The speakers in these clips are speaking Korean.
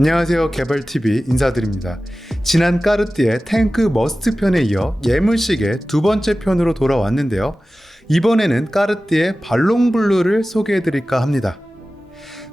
안녕하세요 개발TV 인사드립니다. 지난 까르띠에 탱크 머스트 편에 이어 예물식의 두 번째 편으로 돌아왔는데요. 이번에는 까르띠에 발롱블루를 소개해드릴까 합니다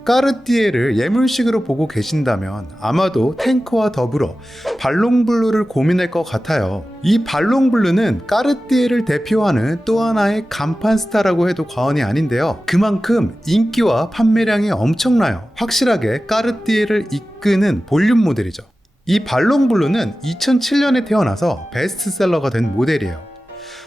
까르띠에를 예물식으로 보고 계신다면 아마도 탱크와 더불어 발롱블루를 고민할 것 같아요. 이 발롱블루는 까르띠에를 대표하는 또 하나의 간판 스타라고 해도 과언이 아닌데요. 그만큼 인기와 판매량이 엄청나요. 확실하게 까르띠에를 이끄는 볼륨 모델이죠. 이 발롱블루는 2007년에 태어나서 베스트셀러가 된 모델이에요.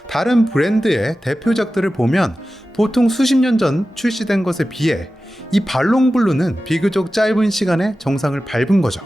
다른 브랜드의 대표작들을 보면 보통 수십 년 전 출시된 것에 비해 이 발롱블루는 비교적 짧은 시간에 정상을 밟은 거죠.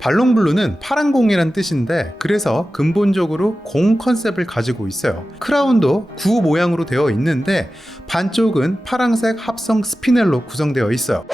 발롱블루는 파란 공이란 뜻인데 그래서 근본적으로 공 컨셉을 가지고 있어요. 크라운도 구 모양으로 되어 있는데 반쪽은 파랑색 합성 스피넬로 구성되어 있어요.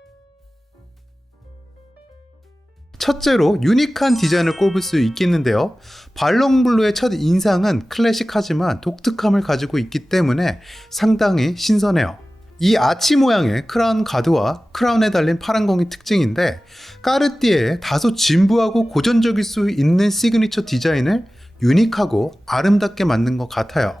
첫째로 유니크한 디자인을 꼽을 수 있겠는데요. 발롱블루의 첫 인상은 클래식하지만 독특함을 가지고 있기 때문에 상당히 신선해요. 이 아치 모양의 크라운 가드와 크라운에 달린 파란 공이 특징인데 까르띠에의 다소 진부하고 고전적일 수 있는 시그니처 디자인을 유니크하고 아름답게 만든 것 같아요.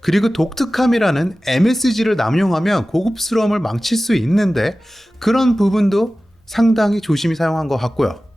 그리고 독특함이라는 MSG를 남용하면 고급스러움을 망칠 수 있는데 그런 부분도 상당히 조심히 사용한 것 같고요.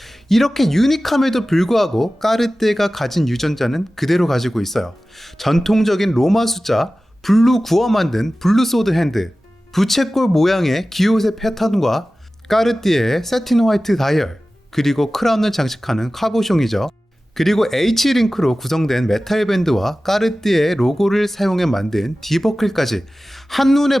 이렇게 유니크함에도 불구하고 까르띠에가 가진 유전자는 그대로 가지고 있어요. 전통적인 로마 숫자 블루 구워 만든 블루 소드 핸드, 부채꼴 모양의 기호색 패턴과 까르띠에의 세틴 화이트 다이얼, 그리고 크라운을 장식하는 카보숑이죠. 그리고 H링크로 구성된 메탈 밴드와 까르띠에의 로고를 사용해 만든 디버클까지 한눈에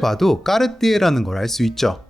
봐도 까르띠에라는 걸 알 수 있죠.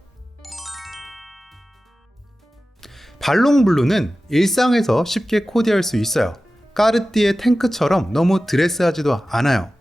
발롱블루는 일상에서 쉽게 코디할 수 있어요. 까르띠에 탱크처럼 너무 드레스하지도 않아요.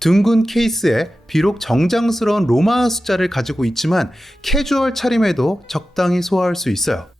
둥근 케이스에 비록 정장스러운 로마 숫자를 가지고 있지만 캐주얼 차림에도 적당히 소화할 수 있어요.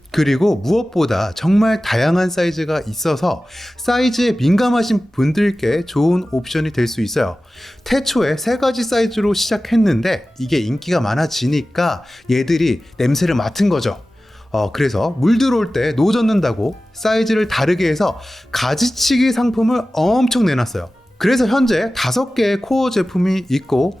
그리고 무엇보다 정말 다양한 사이즈가 있어서 사이즈에 민감하신 분들께 좋은 옵션이 될 수 있어요. 태초에 세 가지 사이즈로 시작했는데 이게 인기가 많아지니까 얘들이 냄새를 맡은 거죠. 어, 그래서 물 들어올 때 노젓는다고 사이즈를 다르게 해서 가지치기 상품을 엄청 내놨어요. 그래서 현재 다섯 개의 코어 제품이 있고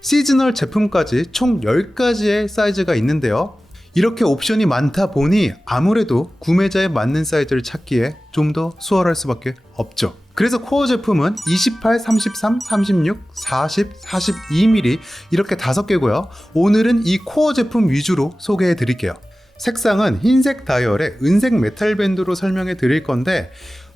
시즈널 제품까지 총 10가지의 사이즈가 있는데요. 이렇게 옵션이 많다 보니 아무래도 구매자에 맞는 사이즈를 찾기에 좀 더 수월할 수밖에 없죠. 그래서 코어 제품은 28, 33, 36, 40, 42mm 이렇게 다섯 개고요. 오늘은 이 코어 제품 위주로 소개해 드릴게요. 색상은 흰색 다이얼에 은색 메탈 밴드로 설명해 드릴 건데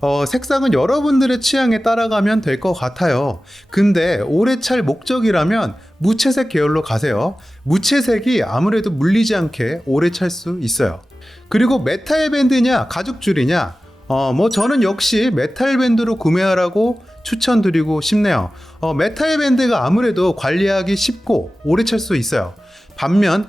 어, 색상은 여러분들의 취향에 따라가면 될 것 같아요. 근데 오래 찰 목적이라면 무채색 계열로 가세요. 무채색이 아무래도 물리지 않게 오래 찰 수 있어요. 그리고 메탈 밴드냐 가죽줄이냐 어, 뭐 저는 역시 메탈 밴드로 구매하라고 추천드리고 싶네요. 어, 메탈 밴드가 아무래도 관리하기 쉽고 오래 찰 수 있어요. 반면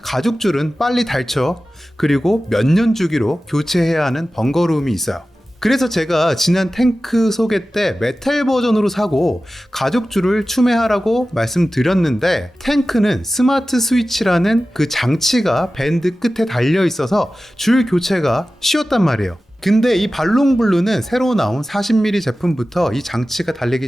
가죽줄은 빨리 닳죠. 그리고 몇 년 주기로 교체해야 하는 번거로움이 있어요. 그래서 제가 지난 탱크 소개 때 메탈 버전으로 사고 가죽줄을 추매하라고 말씀드렸는데 탱크는 스마트 스위치라는 그 장치가 밴드 끝에 달려 있어서 줄 교체가 쉬웠단 말이에요. 근데 이 발롱블루는 새로 나온 40mm 제품부터 이 장치가 달리기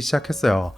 시작했어요.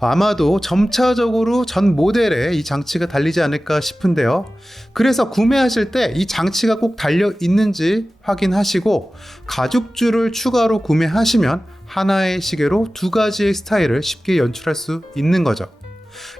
아마도 점차적으로 전 모델에 이 장치가 달리지 않을까 싶은데요. 그래서 구매하실 때 이 장치가 꼭 달려 있는지 확인하시고 가죽줄을 추가로 구매하시면 하나의 시계로 두 가지의 스타일을 쉽게 연출할 수 있는 거죠.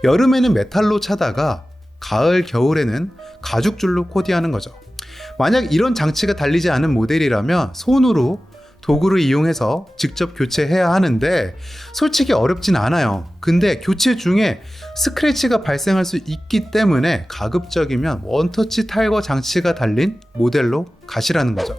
여름에는 메탈로 차다가 가을, 겨울에는 가죽줄로 코디하는 거죠. 만약 이런 장치가 달리지 않은 모델이라면 손으로 도구를 이용해서 직접 교체해야 하는데 솔직히 어렵진 않아요. 근데 교체 중에 스크래치가 발생할 수 있기 때문에 가급적이면 원터치 탈거 장치가 달린 모델로 가시라는 거죠.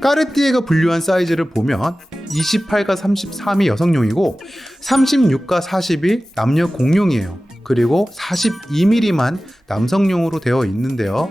까르띠에가 분류한 사이즈를 보면 28과 33이 여성용이고 36과 40이 남녀 공용이에요. 그리고 42mm만 남성용으로 되어 있는데요.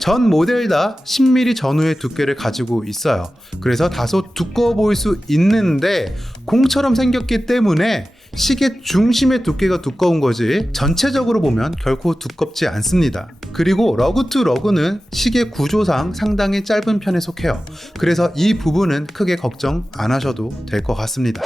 전 모델 다 10mm 전후의 두께를 가지고 있어요. 그래서 다소 두꺼워 보일 수 있는데 공처럼 생겼기 때문에 시계 중심의 두께가 두꺼운 거지 전체적으로 보면 결코 두껍지 않습니다. 그리고 러그 투 러그는 시계 구조상 상당히 짧은 편에 속해요. 그래서 이 부분은 크게 걱정 안 하셔도 될 것 같습니다.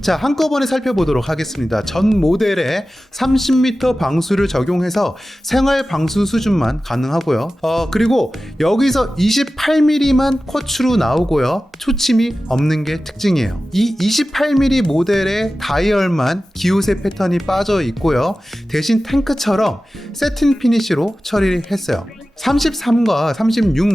자, 한꺼번에 살펴보도록 하겠습니다. 전 모델에 30m 방수를 적용해서 생활 방수 수준만 가능하고요. 어, 그리고 여기서 28mm만 쿼츠로 나오고요. 초침이 없는 게 특징이에요. 이 28mm 모델의 다이얼만 기우새 패턴이 빠져 있고요. 대신 탱크처럼 세틴 피니시로 처리를 했어요. 33과 36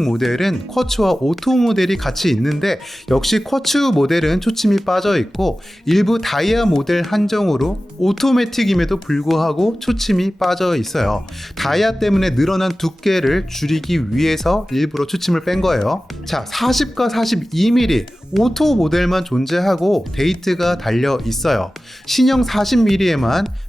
모델은 쿼츠와 오토 모델이 같이 있는데 역시 쿼츠 모델은 초침이 빠져 있고 일부 다이아 모델 한정으로 오토매틱임에도 불구하고 초침이 빠져 있어요. 다이아 때문에 늘어난 두께를 줄이기 위해서 일부러 초침을 뺀 거예요. 자, 40과 42mm 오토 모델만 존재하고 데이트가 달려 있어요. 신형 40mm에만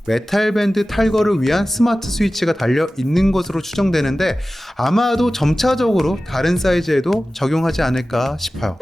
메탈 밴드 탈거를 위한 스마트 스위치가 달려 있는 것으로 추정되는데 아마도 점차적으로 다른 사이즈에도 적용하지 않을까 싶어요.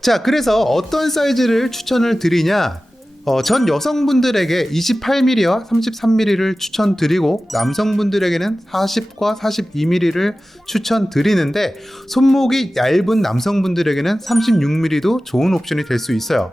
자, 그래서 어떤 사이즈를 추천을 드리냐? 어, 전 여성분들에게 28mm와 33mm를 추천드리고 남성분들에게는 40과 42mm를 추천드리는데 손목이 얇은 남성분들에게는 36mm도 좋은 옵션이 될 수 있어요.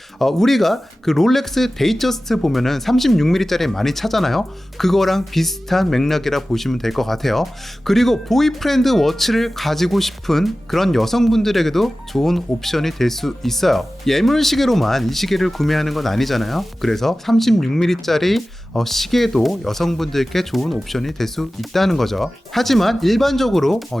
어, 우리가 그 롤렉스 데이저스트 보면은 36mm짜리 많이 차잖아요. 그거랑 비슷한 맥락이라 보시면 될 것 같아요. 그리고 보이프렌드 워치를 가지고 싶은 그런 여성분들에게도 좋은 옵션이 될 수 있어요. 예물 시계로만 이 시계를 구매하는 건 아니잖아요. 그래서 36mm짜리 어, 시계도 여성분들께 좋은 옵션이 될 수 있다는 거죠. 하지만 일반적으로 어,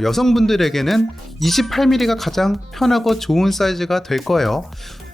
여성분들에게는 28mm가 가장 편하고 좋은 사이즈가 될 거예요.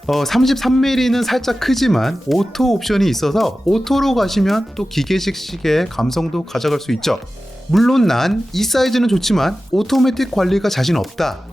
어, 33mm는 살짝 크지만 오토 옵션이 있어서 오토로 가시면 또 기계식 시계의 감성도 가져갈 수 있죠. 물론 난 이 사이즈는 좋지만 오토매틱 관리가 자신 없다.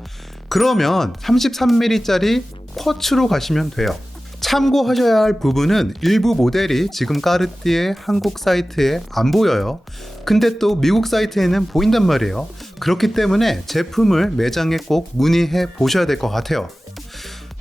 그러면 33mm짜리 쿼츠로 가시면 돼요. 참고하셔야 할 부분은 일부 모델이 지금 까르띠에 한국 사이트에 안 보여요. 근데 또 미국 사이트에는 보인단 말이에요. 그렇기 때문에 제품을 매장에 꼭 문의해 보셔야 될 것 같아요.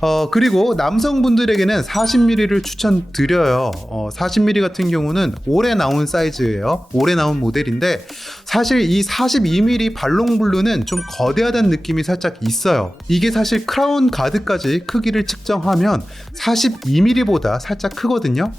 어, 그리고 남성분들에게는 40mm를 추천드려요. 어, 40mm 같은 경우는 올해 나온 사이즈예요. 올해 나온 모델인데 사실 이 42mm 발롱블루는 좀 거대하다는 느낌이 살짝 있어요. 이게 사실 크라운 가드까지 크기를 측정하면 42mm보다 살짝 크거든요.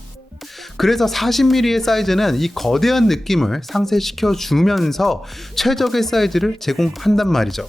그래서 40mm의 사이즈는 이 거대한 느낌을 상쇄시켜 주면서 최적의 사이즈를 제공한단 말이죠.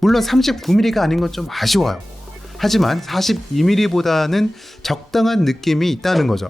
물론 39mm가 아닌 건 좀 아쉬워요. 하지만 42mm보다는 적당한 느낌이 있다는 거죠.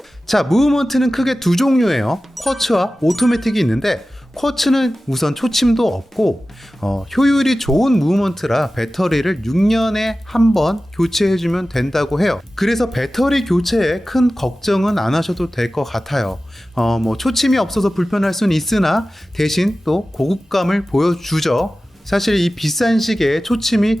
자, 무브먼트는 크게 두 종류예요. 쿼츠와 오토매틱이 있는데 쿼츠는 우선 초침도 없고 어, 효율이 좋은 무브먼트라 배터리를 6년에 한 번 교체해주면 된다고 해요. 그래서 배터리 교체에 큰 걱정은 안 하셔도 될 것 같아요. 어, 뭐 초침이 없어서 불편할 수는 있으나 대신 또 고급감을 보여주죠. 사실 이 비싼 시계에 초침이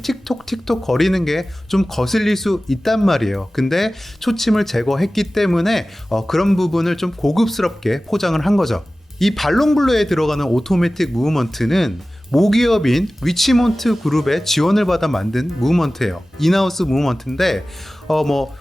틱톡 틱톡 거리는 게 좀 거슬릴 수 있단 말이에요. 근데 초침을 제거했기 때문에 어, 그런 부분을 좀 고급스럽게 포장을 한 거죠. 이 발롱블루에 들어가는 오토매틱 무브먼트는 모기업인 위치몬트 그룹의 지원을 받아 만든 무브먼트예요. 인하우스 무브먼트인데 어뭐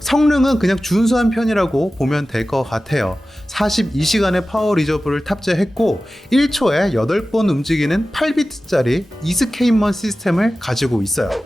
성능은 그냥 준수한 편이라고 보면 될 것 같아요. 42시간의 파워 리저브를 탑재했고 1초에 8번 움직이는 8비트짜리 이스케인먼 시스템을 가지고 있어요.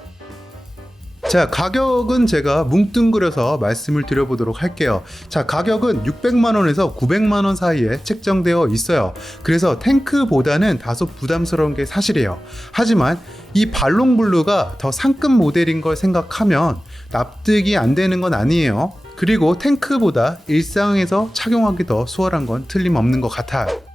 자, 가격은 제가 뭉뚱그려서 말씀을 드려보도록 할게요. 자, 가격은 600만 원에서 900만 원 사이에 책정되어 있어요. 그래서 탱크보다는 다소 부담스러운 게 사실이에요. 하지만 이 발롱블루가 더 상급 모델인 걸 생각하면 납득이 안 되는 건 아니에요. 그리고 탱크보다 일상에서 착용하기 더 수월한 건 틀림없는 것 같아요.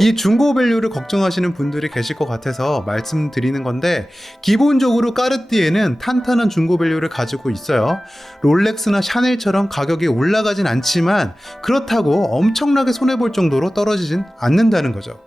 이 중고 밸류를 걱정하시는 분들이 계실 것 같아서 말씀드리는 건데 기본적으로 까르띠에는 탄탄한 중고 밸류를 가지고 있어요. 롤렉스나 샤넬처럼 가격이 올라가진 않지만 그렇다고 엄청나게 손해 볼 정도로 떨어지진 않는다는 거죠.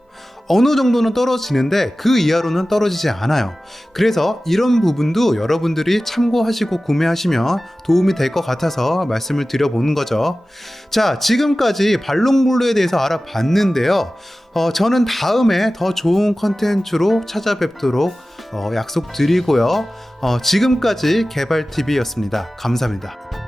어느 정도는 떨어지는데 그 이하로는 떨어지지 않아요. 그래서 이런 부분도 여러분들이 참고하시고 구매하시면 도움이 될 것 같아서 말씀을 드려보는 거죠. 자, 지금까지 발롱블루에 대해서 알아봤는데요. 어, 저는 다음에 더 좋은 컨텐츠로 찾아뵙도록 어, 약속드리고요. 어, 지금까지 개발TV였습니다. 감사합니다.